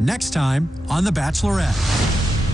Next time on The Bachelorette.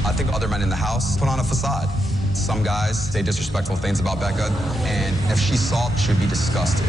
I think other men in the house put on a facade. Some guys say disrespectful things about Becca, and if she saw she'd be disgusted.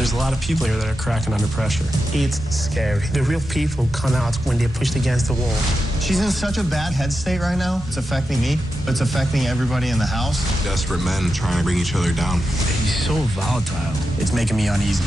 There's a lot of people here that are cracking under pressure. It's scary. The real people come out when they're pushed against the wall. She's in such a bad head state right now. It's affecting me, but it's affecting everybody in the house. Desperate men trying to bring each other down. He's so volatile. It's making me uneasy.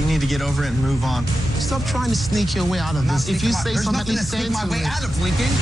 You need to get over it and move on. Stop trying to sneak your way out of this. If you say There's something, nothing to say sneak my way it. out of, Lincoln.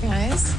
Guys,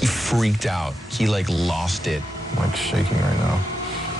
He freaked out. He like lost it. I'm like shaking right now.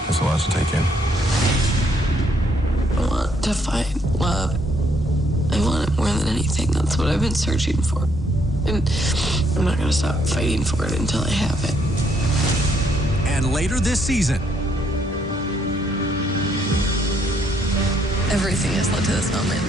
It's a lot to take in. I want to find love. I want it more than anything. That's what I've been searching for. And I'm not going to stop fighting for it until I have it. And later this season, Everything has led to this moment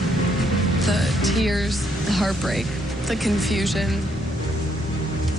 the tears, the heartbreak, the confusion.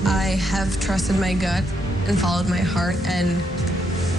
I have trusted my gut and followed my heart, and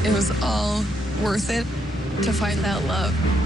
it was all worth it to find that love.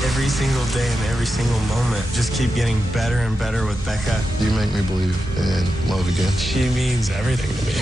Whoa! Every single day and every single moment, just keep getting better and better with Becca. You make me believe in love again. She means everything to me.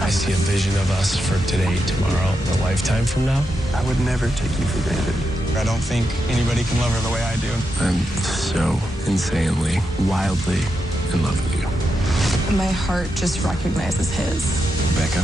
I see a vision of us for today, tomorrow, a lifetime from now. I would never take you for granted. I don't think anybody can love her the way I do. I'm so insanely, wildly in love with you. My heart just recognizes his. Becca,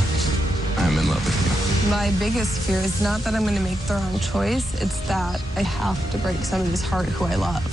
I'm in love with you. My biggest fear is not that I'm going to make the wrong choice, it's that I have to break somebody's heart who I love.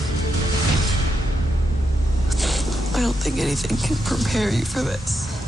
I don't think anything can prepare you for this.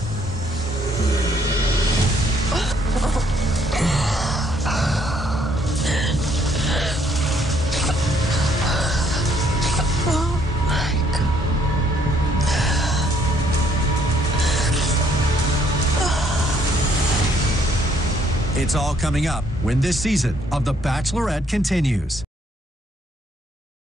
It's all coming up when this season of The Bachelorette continues.